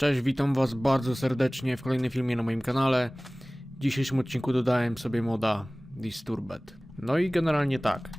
Cześć, witam was bardzo serdecznie w kolejnym filmie na moim kanale. W dzisiejszym odcinku dodałem sobie moda Disturbed. No i generalnie tak.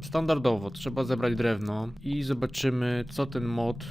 Yy, standardowo trzeba zebrać drewno i zobaczymy co ten mod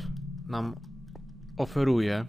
nam oferuje.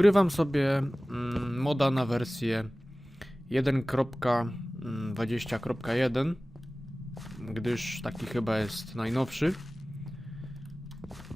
Ogrywam sobie mm, moda na wersję 1.20.1 gdyż taki chyba jest najnowszy.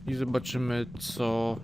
I zobaczymy co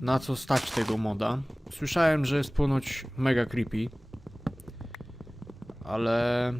na co stać tego moda. Słyszałem, że jest ponoć mega creepy ale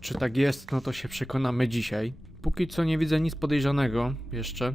czy tak jest, no to się przekonamy dzisiaj. Póki co nie widzę nic podejrzanego jeszcze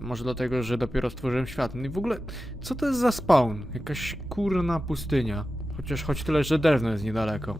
może dlatego, że dopiero stworzyłem świat. No i w ogóle, co to jest za spawn? Jakaś kurna pustynia. Chociaż choć tyle, że drewno jest niedaleko.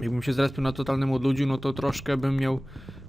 Jakbym się zrespił na totalnym odludziu, no to troszkę bym miał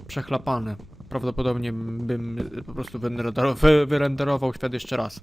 przechlapane. Prawdopodobnie bym po prostu wyrendero- wy- wyrenderował świat jeszcze raz.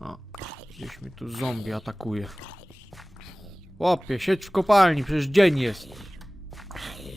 O, gdzieś mi tu zombie atakuje. Łopie, siedź w kopalni, przecież dzień jest.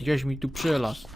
Gdzieś mi tu przylas.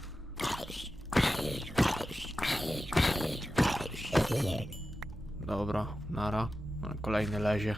Dobra, nara. Kolejny lezie.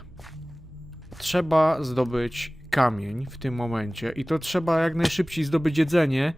Trzeba zdobyć kamień w tym momencie i to trzeba jak najszybciej zdobyć jedzenie,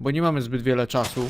bo nie mamy zbyt wiele czasu.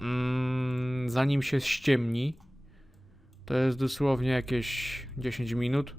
Mm, zanim się ściemni. To jest dosłownie jakieś 10 minut.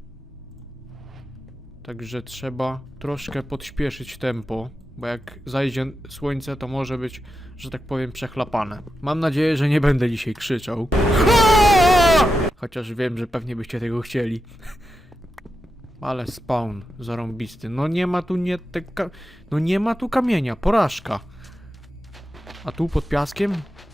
Także trzeba troszkę podśpieszyć tempo, bo jak zajdzie słońce, to może być, że tak powiem, przechlapane. Mam nadzieję, że nie będę dzisiaj krzyczał. Chociaż wiem, że pewnie byście tego chcieli. Ale spawn zarąbisty. No nie ma tu nie te No nie ma tu kamienia, porażka. A tu pod piaskiem?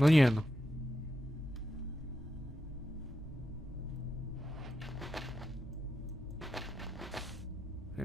No nie no.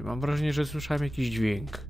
Mam wrażenie, że słyszałem jakiś dźwięk.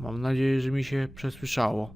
Mam nadzieję, że mi się przesłyszało.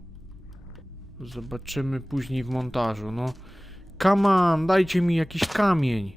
Zobaczymy później w montażu. No, come on, dajcie mi jakiś kamień.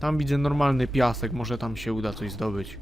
Tam widzę normalny piasek, może tam się uda coś zdobyć.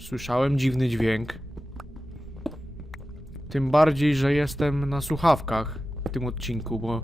Słyszałem dziwny dźwięk. Tym bardziej, że jestem na słuchawkach w tym odcinku, bo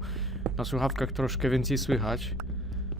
na słuchawkach troszkę więcej słychać.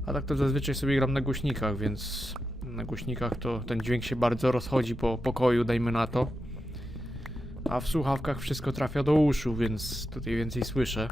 A tak to zazwyczaj sobie gram na głośnikach, więc na głośnikach to ten dźwięk się bardzo rozchodzi po pokoju, dajmy na to. A w słuchawkach wszystko trafia do uszu, więc tutaj więcej słyszę.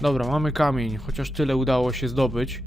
Dobra, mamy kamień, chociaż tyle udało się zdobyć,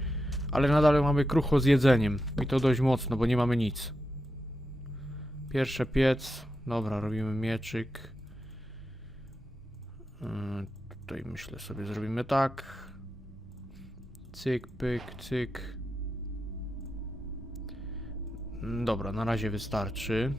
ale nadal mamy krucho z jedzeniem. I to dość mocno, bo nie mamy nic. Pierwszy piec. Dobra, robimy mieczyk. Yy, tutaj myślę sobie zrobimy tak. Cyk, pyk, cyk. Mm, Dobra, na razie wystarczy.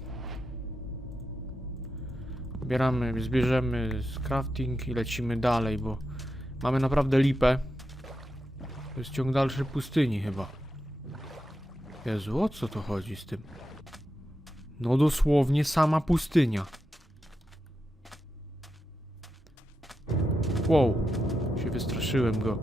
Bieramy, zbierzemy crafting i lecimy dalej, bo mamy naprawdę lipę. To jest ciąg dalszy pustyni chyba. Jezu, o co to chodzi z tym? No dosłownie sama pustynia. Wow, się wystraszyłem go.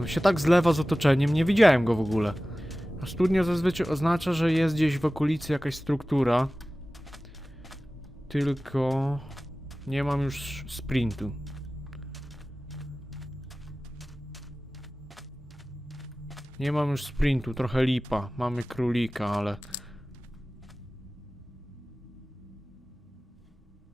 On się tak zlewa z otoczeniem, nie widziałem go w ogóle. A studnia zazwyczaj oznacza, że jest gdzieś w okolicy jakaś struktura. Tylko nie mam już sprintu. Nie mam już sprintu, trochę lipa. Mamy królika, ale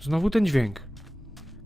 Znowu ten dźwięk.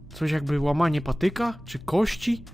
Coś jakby łamanie patyka? Czy kości?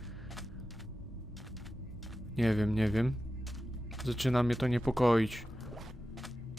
Nie wiem, nie wiem. Zaczyna mnie to niepokoić.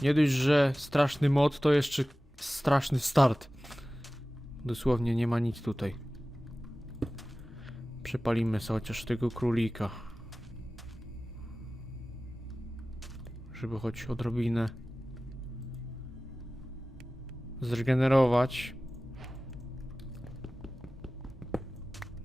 Nie dość, że straszny mod, to jeszcze straszny start. Dosłownie nie ma nic tutaj. Przepalimy sobie chociaż tego królika. Żeby choć odrobinę zregenerować.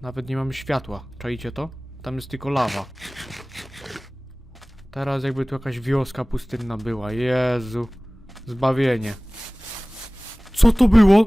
Nawet nie mamy światła. Czaicie to? Tam jest tylko lawa. Teraz jakby tu jakaś wioska pustynna była. Jezu. Zbawienie. Co to było?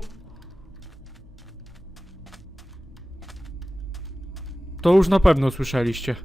To już na pewno słyszeliście.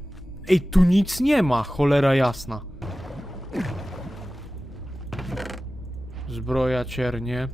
Ej, tu nic nie ma, cholera jasna. Zbroja ciernie.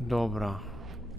Dobra.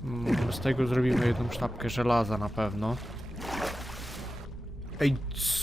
Mm, Z tego zrobimy jedną sztabkę żelaza na pewno. Ej,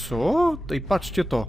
co? Ej, patrzcie to.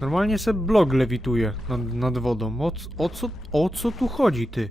Normalnie se blog lewituje nad, nad wodą. O, o, co, o co tu chodzi, ty?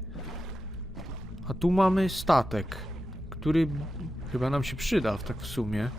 A tu mamy statek, który chyba nam się przyda, tak w sumie.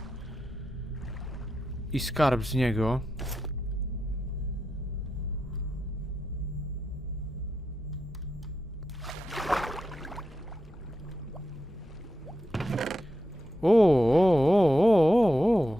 I skarb z niego. O, o, o, o, o.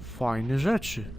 Fajne rzeczy.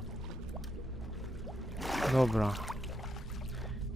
Dobra.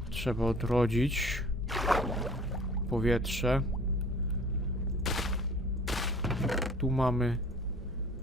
Trzeba odrodzić powietrze. Tu mamy.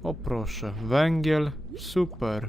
O proszę, węgiel, super.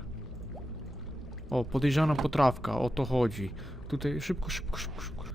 O, podejrzana potrawka, o to chodzi. Tutaj szybko, szybko, szybko, szybko.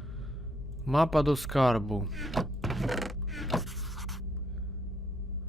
Mapa do skarbu.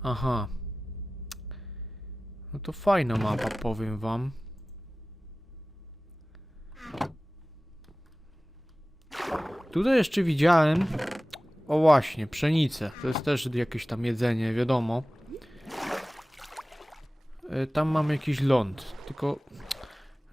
Aha. No to fajna mapa, powiem wam. Tutaj jeszcze widziałem. O właśnie, pszenicę. To jest też jakieś tam jedzenie, wiadomo. Y, Tam mam jakiś ląd. Tylko.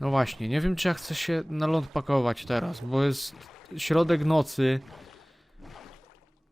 No właśnie, nie wiem czy ja chcę się na ląd pakować teraz, bo jest środek nocy.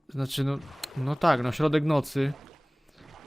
Znaczy, no, no tak, no środek nocy.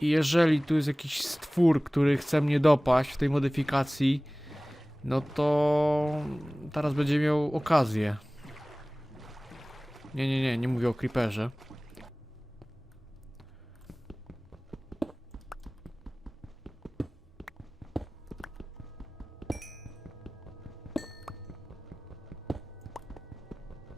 I jeżeli tu jest jakiś stwór, który chce mnie dopaść w tej modyfikacji, no to teraz będzie miał okazję. Nie, nie, nie, nie mówię o creeperze.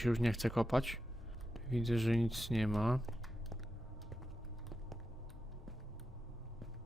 Się już nie chce kopać. Widzę, że nic nie ma.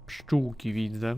Pszczółki widzę.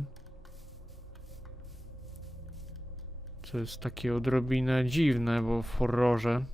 Co jest takie odrobinę dziwne, bo w horrorze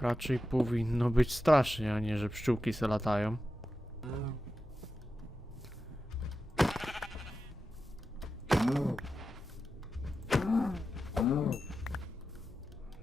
raczej powinno być strasznie, a nie, że pszczółki se latają.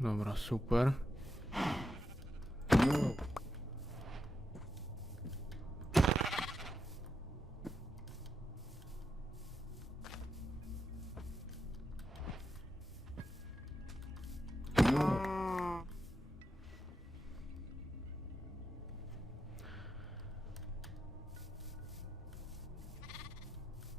Dobra, super.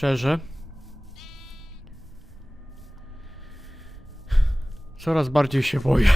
Szczerze. Coraz bardziej się boję.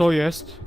Co jest?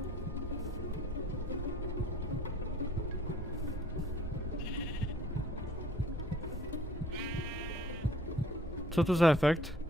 Co to za efekt?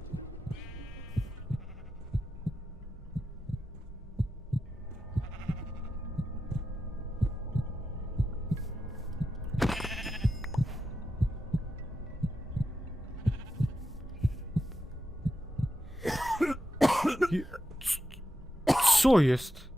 jest?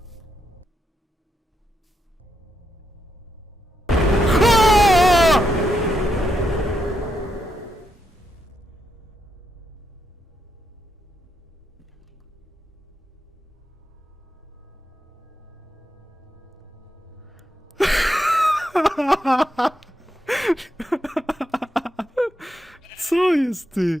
Co jest ty?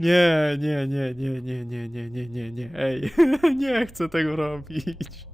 Nie, nie, nie, nie, nie, nie, nie, nie, nie, nie. Ej, nie chcę tego robić.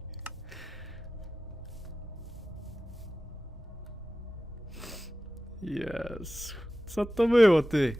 Jezu. Co to było, ty?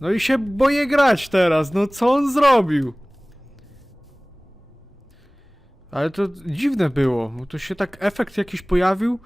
No i się boję grać teraz. No co on zrobił? Ale to dziwne było, bo to się tak efekt jakiś pojawił.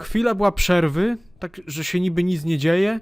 Chwila była przerwy, tak że się niby nic nie dzieje,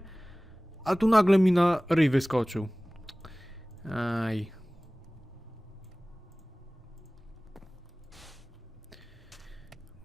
a tu nagle mi na ryj wyskoczył. Aj.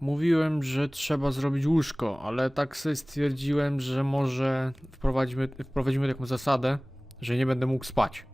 Mówiłem, że trzeba zrobić łóżko, ale tak sobie stwierdziłem, że może wprowadzimy, wprowadzimy taką zasadę, że nie będę mógł spać.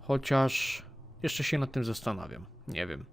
Chociaż jeszcze się nad tym zastanawiam. Nie wiem.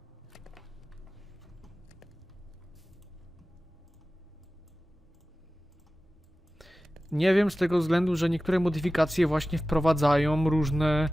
Nie wiem z tego względu, że niektóre modyfikacje właśnie wprowadzają różne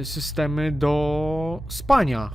y, systemy do spania.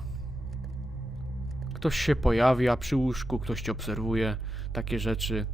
Ktoś się pojawia przy łóżku, ktoś cię obserwuje, takie rzeczy.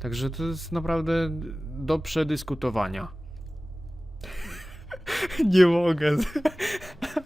Także to jest naprawdę do przedyskutowania. nie mogę.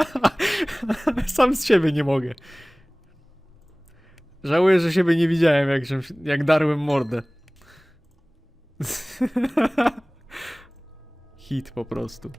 Sam z siebie nie mogę. Żałuję, że siebie nie widziałem, jak, jak darłem mordę. Hit po prostu.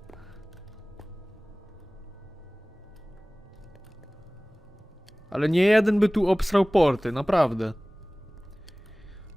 Ale nie jeden by tu obsrał porty, naprawdę.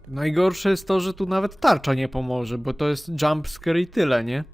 Najgorsze jest to, że tu nawet tarcza nie pomoże, bo to jest jumpscare i tyle, nie?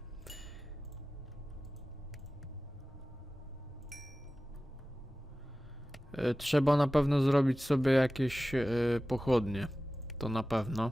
E, Trzeba na pewno zrobić sobie jakieś e, pochodnie. To na pewno.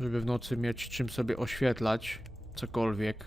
Żeby w nocy mieć czym sobie oświetlać cokolwiek.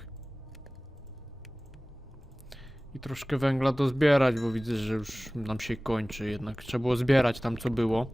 I troszkę węgla dozbierać, bo widzę, że już nam się kończy. Jednak trzeba było zbierać tam co było.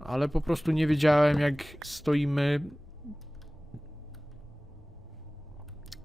Ale po prostu nie wiedziałem jak stoimy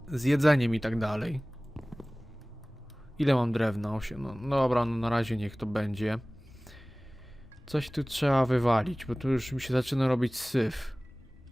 z jedzeniem i tak dalej. Ile mam drewna? Osiem. No, no dobra, no na razie niech to będzie. Coś tu trzeba wywalić, bo tu już mi się zaczyna robić syf.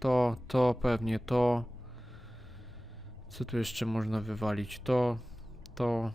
To, to pewnie, to. Co tu jeszcze można wywalić? To, to.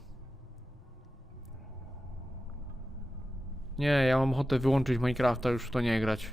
Nie, ja mam ochotę wyłączyć Minecrafta, już w to nie grać.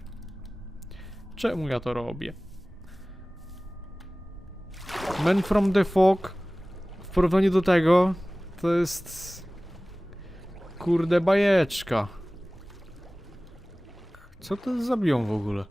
Czemu ja to robię? Man from the Fog w porównaniu do tego to jest kurde bajeczka. Co to zabiją w ogóle?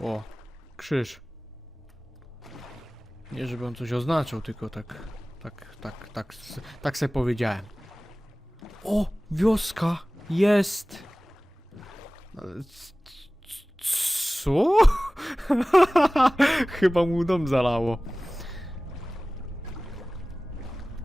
O, krzyż. Nie żeby on coś oznaczał, tylko tak, tak, tak, tak, tak sobie powiedziałem. O, wioska jest. Co? Chyba mu dom zalało.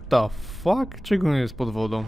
The fuck? Czego on jest pod wodą?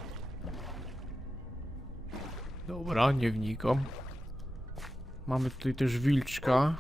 Dobra, nie wnikam. Mamy tutaj też wilczka.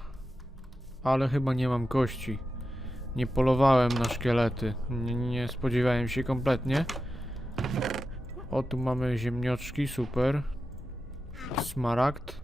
Ale chyba nie mam kości. Nie polowałem na szkielety. Nie, nie spodziewałem się kompletnie. O, tu mamy ziemnioczki, super. Smaragd.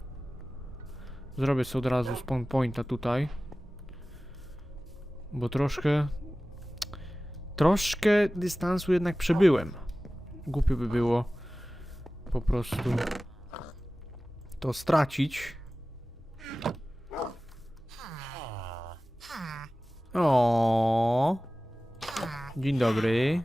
Zrobię sobie od razu spawn pointa tutaj. Bo troszkę... Troszkę dystansu jednak przebyłem. Głupio by było po prostu to stracić. O. Dzień dobry.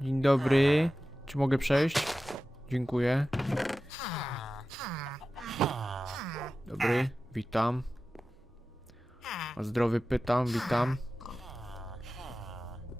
Dzień dobry. Czy mogę przejść? Dziękuję. Dobry, witam. O zdrowy pytam, witam.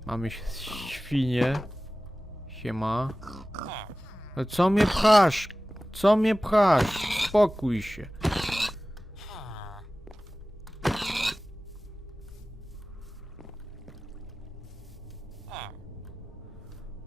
Mamy świnie. Siema. No co mnie pchasz? Co mnie pchasz? Spokój się.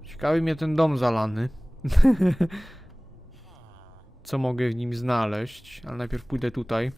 Ciekawi mnie ten dom zalany. Co mogę w nim znaleźć? Ale najpierw pójdę tutaj.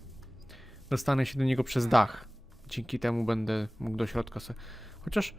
dostanę się do niego przez dach. Dzięki temu będę mógł do środka se... Chociaż...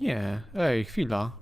Nie, ej, chwila.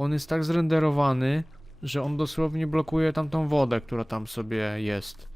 On jest tak zrenderowany, że on dosłownie blokuje tamtą wodę, która tam sobie jest.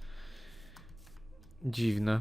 Dziwne.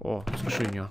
O, skrzynia.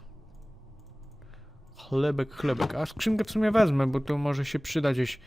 Chlebek, chlebek. A skrzynkę w sumie wezmę, bo to może się przyda gdzieś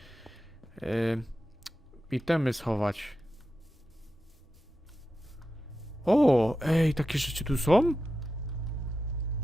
yy, itemy schować. O, ej, takie rzeczy tu są?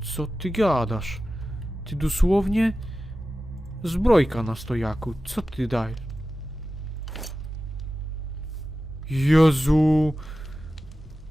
Co ty gadasz? Ty dosłownie zbrojka na stojaku. Co ty dajesz? Jezu!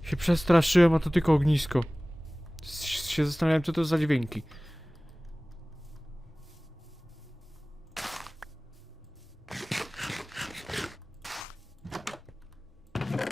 Się przestraszyłem, a to tylko ognisko. Się zastanawiałem, co to za dźwięki.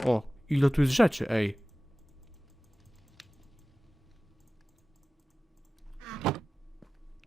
O, ile tu jest rzeczy, ej.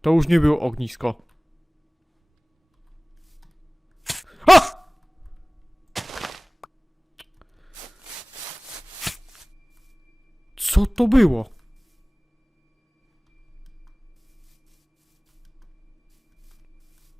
To już nie było ognisko. Co to było?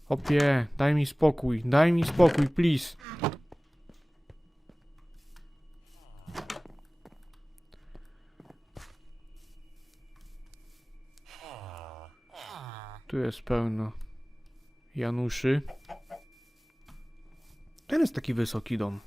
Opie, daj mi spokój, daj mi spokój, please. Tu jest pełno Januszy. Ten jest taki wysoki dom.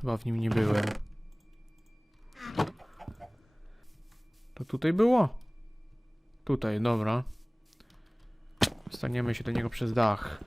Chyba w nim nie byłem. To tutaj było? Tutaj, dobra. Staniemy się do niego przez dach.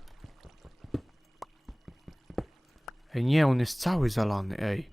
Ej, nie, on jest cały zalany, ej.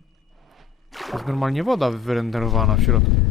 To jest normalnie woda wyrenderowana w środku.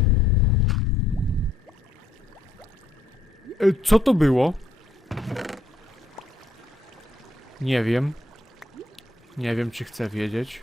Co to było? Nie wiem. Nie wiem, czy chcę wiedzieć.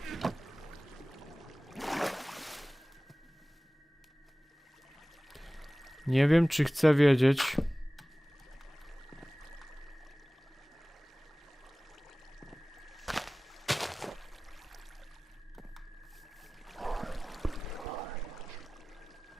Nie wiem, czy chcę wiedzieć.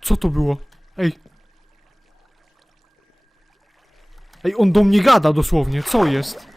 Co to było? Ej. Ej, on do mnie gada dosłownie, co jest?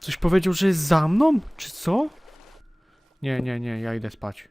Coś powiedział, że jest za mną? Czy co? Nie, nie, nie, ja idę spać.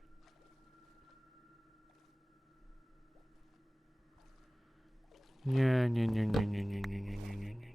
Nie, nie, nie, nie, nie, nie, nie, nie, nie, nie, nie.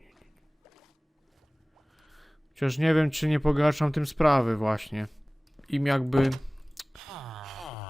Chociaż nie wiem, czy nie pogarszam tym sprawy właśnie. Im jakby...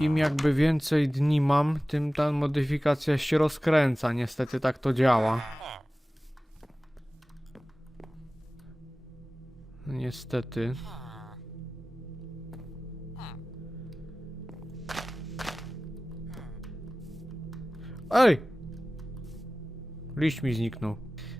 Im jakby więcej dni mam, tym ta modyfikacja się rozkręca. Niestety tak to działa. Niestety. Ej! Liść mi zniknął.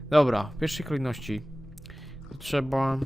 Dobra, w pierwszej kolejności trzeba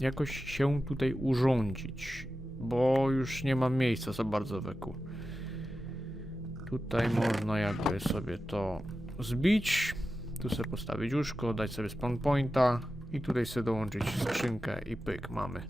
jakoś się tutaj urządzić, bo już nie mam miejsca za bardzo weku. Tutaj można jakby sobie to zbić, tu sobie postawić łóżko, dać sobie spawn pointa i tutaj sobie dołączyć skrzynkę i pyk, mamy.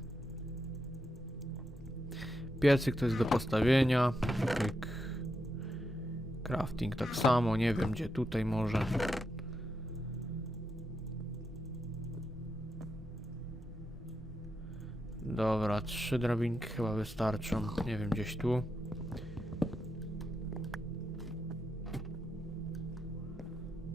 Piecyk to jest do postawienia, pyk. Crafting tak samo, nie wiem gdzie tutaj może. Dobra, trzy drabinki chyba wystarczą. Nie wiem, gdzieś tu.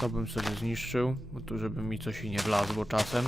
To bym sobie zniszczył, bo tu żeby mi coś i nie wlazło czasem.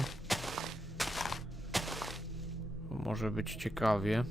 Może być ciekawie.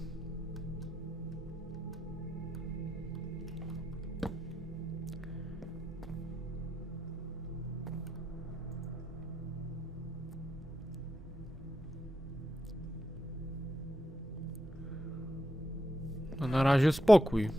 na razie spokój.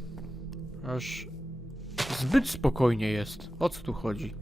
Aż zbyt spokojnie jest. O co tu chodzi?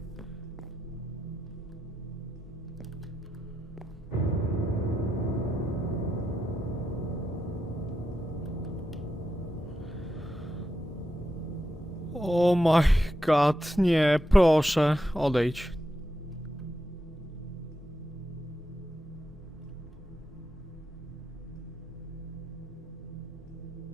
O oh my god, nie, proszę, odejdź.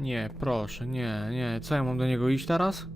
Nie, proszę, nie, nie. Co ja mam do niego iść teraz?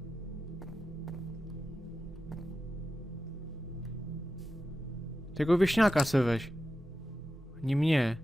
Tego wieśniaka se weź. Nie mnie.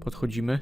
Podchodzimy.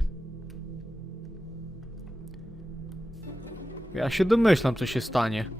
Ja się domyślam, co się stanie.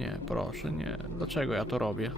Nie, proszę, nie. Dlaczego ja to robię?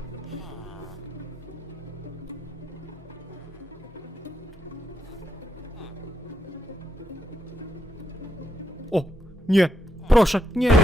O! Nie! Proszę! Nie!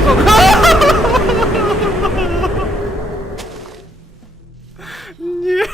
Nie!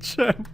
Czemu?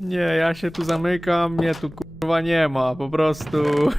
Nie, ja się tu zamykam, mnie tu kurwa nie ma, po prostu.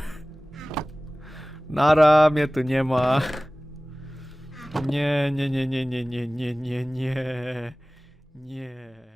Nara, mnie tu nie ma. Nie, nie, nie, nie, nie, nie, nie, nie, nie. Nie.